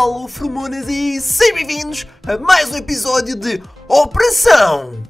falo Frumonas e sejam bem-vindos a mais um episódio de Operação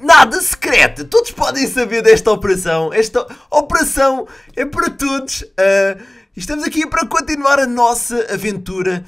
Nada Secreta. Todos podem saber desta operação. Esta operação é para todos. Uh, estamos aqui para continuar a nossa aventura.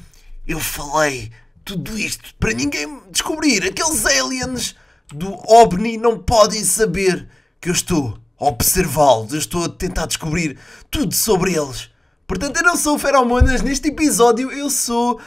Eu falei tudo isto para ninguém descobrir. Aqueles aliens do OVNI não podem saber que eu estou a observá-los, eu estou a tentar descobrir tudo sobre eles. Portanto, eu não sou o Feromonas, neste episódio eu sou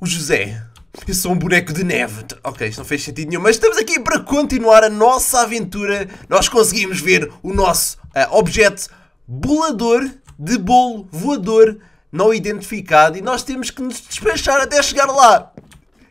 o José. Eu sou um boneco de neve. Ok, isto não fez sentido nenhum, mas estamos aqui para continuar a nossa aventura. Nós conseguimos ver o nosso uh, objeto bolador de bolo voador não identificado e nós temos que nos despachar até chegar lá.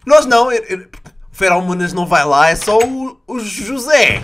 Nós não, eu, eu, o Feromonas não vai lá, é só o, o José.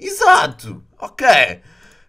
Exato, ok.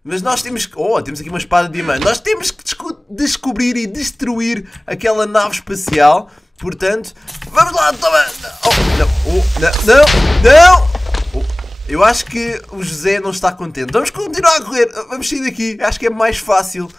Mas nós temos que. Oh, temos aqui uma espada de diamante. Nós temos que descobrir e destruir aquela nave espacial. Portanto, vamos lá, toma! Oh, não, oh, não, não, não! Oh, eu acho que o José não está contente. Vamos continuar a correr. Vamos sair daqui. Acho que é mais fácil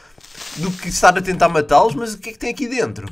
do que estar a tentar matá-los. Mas o que é que tem aqui dentro?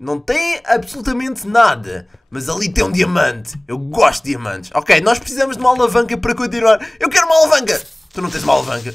Não tem absolutamente nada. Mas ali tem um diamante. Eu gosto de diamantes. Ok, nós precisamos de uma alavanca para continuar. Eu quero uma alavanca! Tu não tens uma alavanca.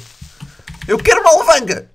Eu quero uma alavanca!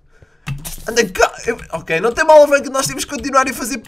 Anda cá! Eu... Ok, não tem uma alavanca, nós temos que continuar a fazer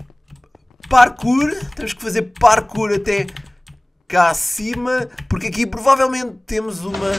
parkour. Temos que fazer parkour até cá acima. Porque aqui provavelmente temos uma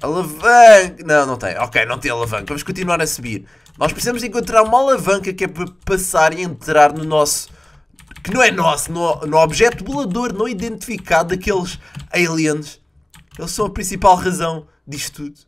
alavanca. Não, não tem. Ok, não tem alavanca. Vamos continuar a subir. Nós precisamos encontrar uma alavanca que é para passar e entrar no nosso. Que não é nosso, no, no objeto volador não identificado daqueles aliens. Eles são a principal razão disto tudo.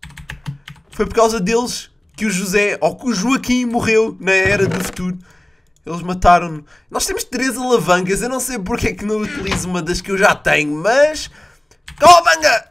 Foi por causa deles que o José, ou que o Joaquim morreu na Era do Futuro. Eles mataram-no. Nós temos três alavancas. Eu não sei porque é que não utilizo uma das que eu já tenho, mas. Calabanga!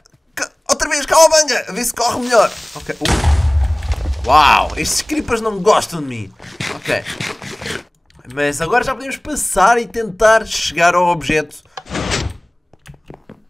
Outra vez, calabanga! A ver se corre melhor. Ok. Uh. Uau! Estes creepers não gostam de mim. Ok. Mas agora já podemos passar e tentar chegar ao objeto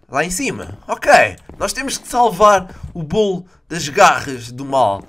lá em cima. Ok. Nós temos que salvar o bolo das garras do mal.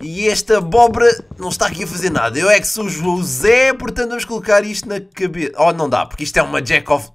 E esta abóbora não está aqui a fazer nada. Eu é que sou o José, portanto vamos colocar isto na cabeça. Oh, não dá, porque isto é uma jack of...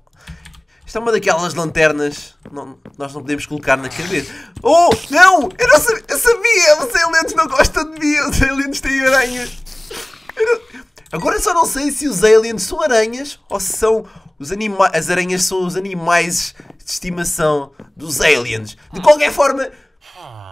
Isto é uma daquelas lanternas não, nós não podemos colocar na cabeça. Oh, não! Eu não sabia! Eu sabia! Os aliens não gostam de mim! Os aliens têm aranhas! Não... Agora só não sei se os aliens são aranhas ou se são os animais... As aranhas são os animais de estimação dos aliens. De qualquer forma,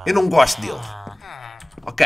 eu não gosto dele. Ok.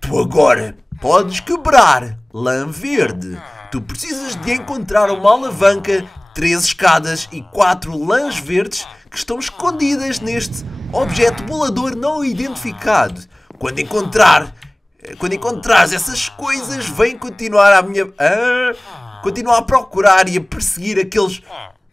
Tu agora podes quebrar lã verde. Tu precisas de encontrar uma alavanca, três escadas e quatro lãs verdes que estão escondidas neste objeto bolador não identificado. Quando encontrar, quando encontrares essas coisas, vem continuar a minha, a, continuar a procurar e a perseguir aqueles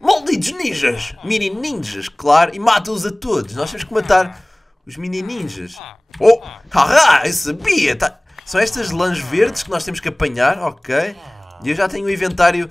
malditos ninjas, mini ninjas, claro, e mata-os a todos. Nós temos que matar os mini ninjas. Oh, haha, eu sabia. Tá. São estas lãs verdes que nós temos que apanhar, ok. E eu já tenho o inventário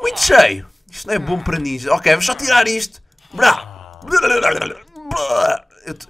muito cheio. Isto não é bom para ninjas. Ok, vamos só tirar isto. Brá.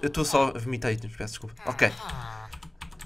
Eu estou só a vomitar isto, peço desculpa. Ok.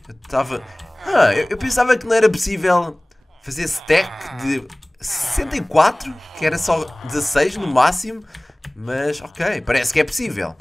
Eu estava... Ah, eu, eu pensava que não era possível fazer stack de 64, que era só 16 no máximo. Mas, ok, parece que é possível.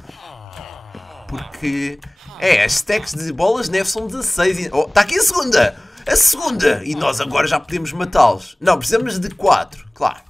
Porque. É, as stacks de bolas de neve são 16. E... Oh, está aqui a segunda! A segunda! E nós agora já podemos matá-los. Não, precisamos de 4, claro.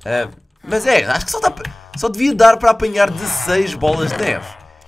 Uh, mas é, acho que só, dá, só devia dar para apanhar 16 bolas de neve.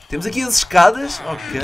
Temos aqui as escadas. Ok.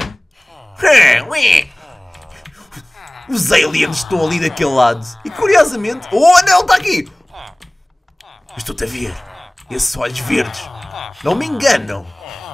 Os aliens estão ali daquele lado. E curiosamente. Oh, anel está aqui! Estou-te a ver. Esses olhos verdes. Não me enganam.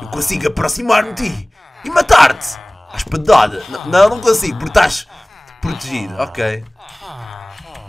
Eu consigo aproximar-me de ti e matar-te. À espadada. Não, não consigo, porque estás protegido. Ok.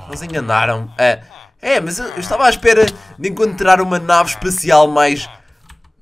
Eles enganaram. É, é mas eu, eu estava à espera de encontrar uma nave espacial mais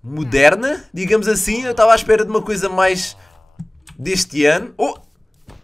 moderna, digamos assim. Eu estava à espera de uma coisa mais deste ano. Oh!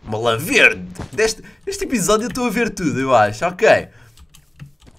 Uma lã verde! Deste, neste episódio eu estou a ver tudo, eu acho. Ok.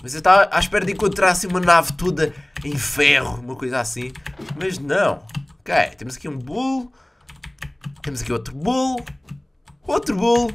Mas eu estava à espera de encontrar assim uma nave toda em ferro, uma coisa assim. Mas não. Ok, temos aqui um bull. Temos aqui outro bull. Outro bull.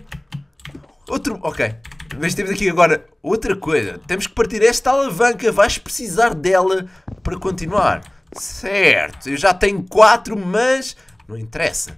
Outro. Ok. Mas temos aqui agora outra coisa. Temos que partir esta alavanca. Vais precisar dela para continuar. Certo. Eu já tenho quatro, mas não interessa.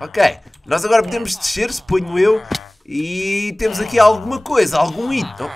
Ok. Nós agora podemos descer, suponho eu. E temos aqui alguma coisa, algum item.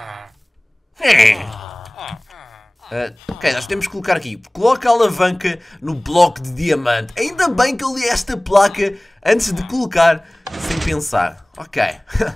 Uh, ok, nós temos que colocar aqui. Coloca a alavanca no bloco de diamante. Ainda bem que eu li esta placa antes de colocar, sem pensar. Ok. uh,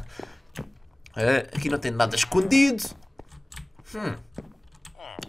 aqui não tem nada escondido. Hum.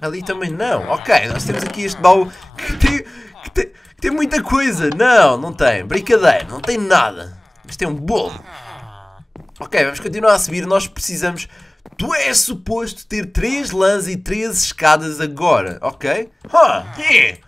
Ali também não. Ok, nós temos aqui este baú que tem, que tem, que tem muita coisa. Não, não tem. Brincadeira, não tem nada. Isto é um bolo. Ok, vamos continuar a subir. Nós precisamos Tu és suposto ter 3 lãs e 3 escadas agora, ok? Huh, yeah.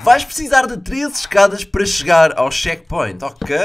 Vais precisar de 3 escadas para chegar ao checkpoint, ok?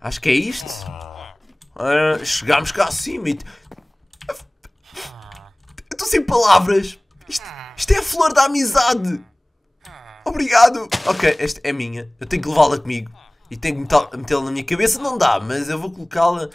Acho que é isto. Uh, chegamos cá acima e... Estou sem palavras. Isto, isto é a flor da amizade. Obrigado. Ok, esta é minha. Eu tenho que levá-la comigo e tenho que metê-la na minha cabeça, não dá, mas eu vou colocá-la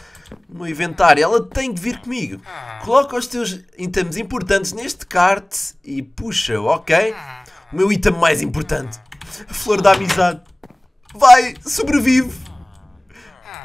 no inventário. Ela tem que vir comigo. Coloca os teus itens importantes neste kart e puxa, ok? O meu item mais importante. A flor da amizade. Vai, sobrevive.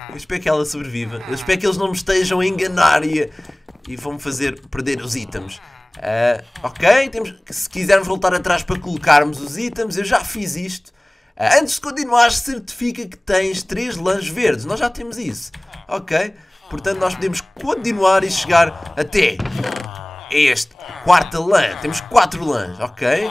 Eu espero que ela sobreviva. Eu espero que eles não me estejam a enganar e, e vão-me fazer perder os itens. Uh, ok, temos, se quisermos voltar atrás para colocarmos os itens, eu já fiz isto. Ah, antes de continuar, certifica que tens 3 lãs verdes. Nós já temos isso. Ok? Portanto, nós podemos continuar e chegar até este quarta lã. Temos 4 lãs, ok?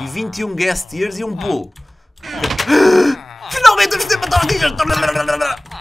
E 21 guest tiers e um bull. Finalmente ter matar os ninjas!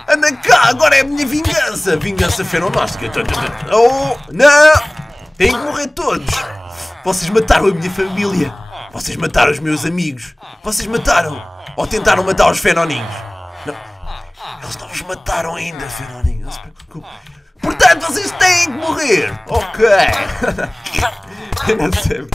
Anda cá, agora é a minha vingança! Vingança fenonóstica! Oh, não! Têm que morrer todos! Vocês mataram a minha família! Vocês mataram os meus amigos! Vocês mataram! Ou tentaram matar os fenoninhos? Não. Eles não os mataram ainda, fenoninhos. Não se. Portanto, vocês têm que morrer! Ok! eu não sei.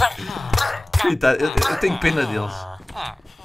Eu, eu tenho pena deles.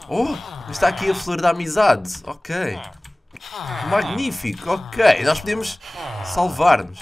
Oh, está aqui a flor da amizade. Ok. Magnífico, ok. Nós podemos salvar-nos.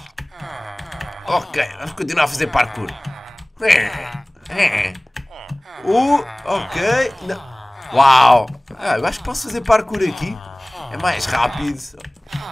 Ok, vamos continuar a fazer parkour. É, é. Uh, ok. Não. Uau! Ah, eu acho que posso fazer parkour aqui. É mais rápido.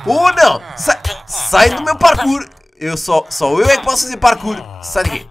Oh, não! Sai, sai do meu parkour! Eu só, só eu é que posso fazer parkour. Sai daqui.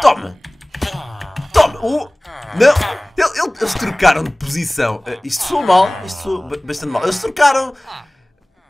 Toma! Toma! Oh, não! Eles trocaram de posição. Uh, isto soa mal. Isto soa bastante mal. Eles trocaram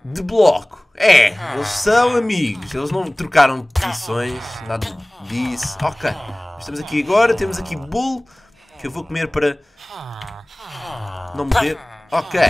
de bloco. É, eles são amigos. Eles não trocaram posições. Nada disso. Ok. Estamos aqui agora. Temos aqui Bull que eu vou comer para não morrer. Ok.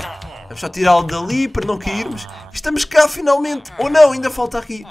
Vamos só tirá-lo dali para não cairmos. Estamos cá finalmente. Ou não, ainda falta aqui.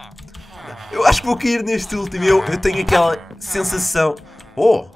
Eu acho que vou cair neste último. Eu, eu tenho aquela sensação. Oh!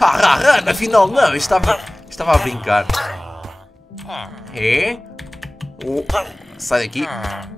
Ha, ha, ha, afinal não. Estava, estava a brincar. É? Oh. Sai daqui.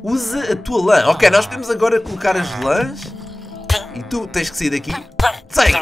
Usa a tua lã. Ok, nós podemos agora colocar as lãs. E tu tens que sair daqui. Sai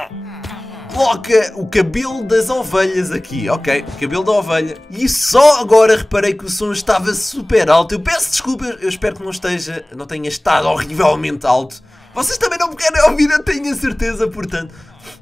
coloca o cabelo das ovelhas aqui, ok? Cabelo da ovelha. E só agora reparei que o som estava super alto. Eu peço desculpa, eu espero que não esteja, não tenha estado horrivelmente alto. Vocês também não me querem ouvir, eu tenho a certeza, portanto.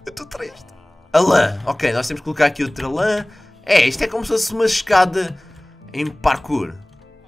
Eu estou triste. A lã. Ok, nós temos que colocar aqui outra lã. É, isto é como se fosse uma escada em parkour.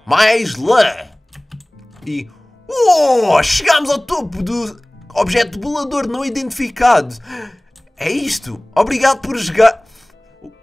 Mais lã. E... Oh, chegámos ao topo do objeto volador não identificado. É isto! Obrigado por jogar.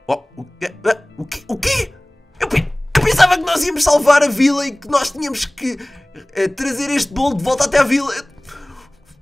O, o, o, quê? Eu, eu, pensava que nós íamos salvar a vila e que nós tínhamos que uh, trazer este bolo de volta até à vila.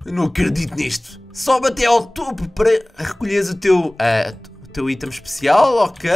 Eu não acredito nisto. Sobe até ao topo para recolheres o teu, uh, o teu item especial, ok?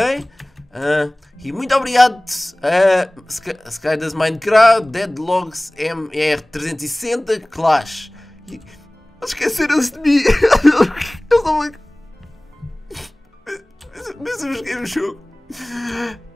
Uh, e muito obrigado a uh, Sky das Minecraft, Deadlogs MR360, Clash. E, esqueceram-se de mim. Eu sou mas eu joguei o jogo.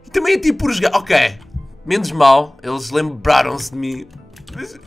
E também é tipo por jogar. Ok. Menos mal, eles lembraram-se de mim. Mas,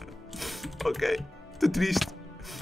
ok. Estou triste.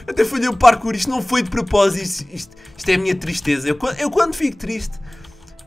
Até falhei o parkour. Isto não foi de propósito. Isto, isto, isto é a minha tristeza. Eu, eu quando fico triste,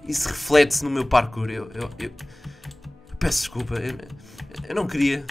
isso reflete-se no meu parkour. Eu, eu, eu, peço desculpa. Eu, eu, não queria.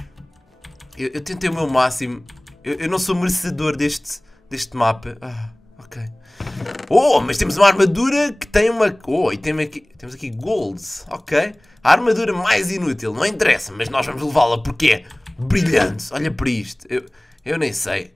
Eu, eu tentei o meu máximo. Eu, eu não sou merecedor deste, deste mapa. Ah, ok. Oh, mas temos uma armadura que tem uma... Oh, e tem aqui, temos aqui golds. Ok. A armadura mais inútil. Não interessa, mas nós vamos levá-la porque é brilhante. Olha para isto. Eu, eu nem sei.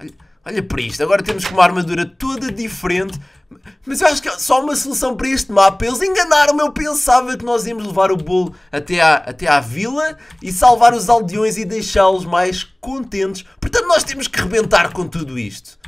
Olha, olha para isto. Agora temos uma armadura toda diferente. Mas eu acho que só uma solução para este mapa. Eles enganaram-me. Eu pensava que nós íamos levar o bolo até à, até à vila e salvar os aldeões e deixá-los mais contentes. Portanto, nós temos que rebentar com tudo isto.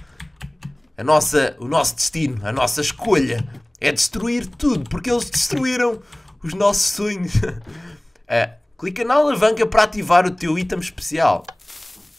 A nossa, o nosso destino, a nossa escolha é destruir tudo, porque eles destruíram os nossos sonhos. uh, clica na alavanca para ativar o teu item especial.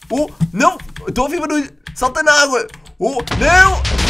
Oh, não! Estou a ouvir barulho! Salta na água! Oh, não!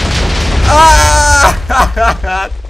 Ah!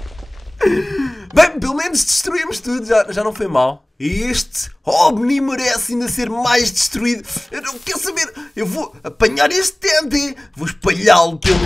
Bem, pelo menos destruímos tudo, já, já não foi mal. E este OVNI merece ainda ser mais destruído. Eu não quero saber. Eu vou apanhar este tente, vou espalhá-lo pelo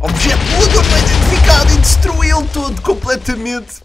objeto voador não identificado e destruí-lo todo completamente.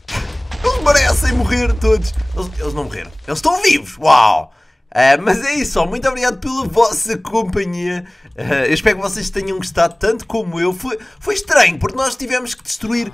Eles merecem morrer todos. Eles, eles não morreram. Eles estão vivos. Uau! Uh, mas é isso, muito obrigado pela vossa companhia. Uh, eu espero que vocês tenham gostado tanto como eu. Foi, foi estranho, porque nós tivemos que destruir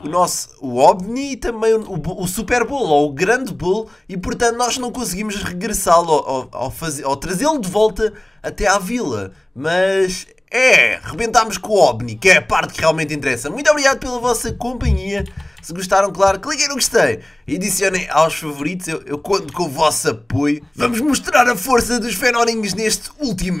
o nosso o OVNI e também o, o, o Super Bowl, ou o Grande Bull, e portanto nós não conseguimos regressá-lo ou, ou, ou trazê-lo de volta até à vila. Mas é, rebentámos com o OVNI, que é a parte que realmente interessa. Muito obrigado pela vossa companhia. Se gostaram, claro, cliquem no gostei e adicionem aos favoritos. Eu, eu conto com o vosso apoio. Vamos mostrar a força dos fenoninhos neste último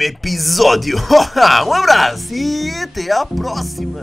episódio. um abraço e até à próxima.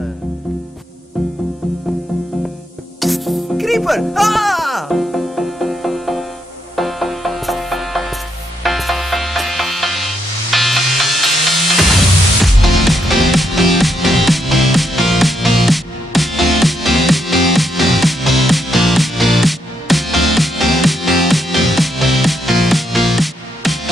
Creeper! Ah!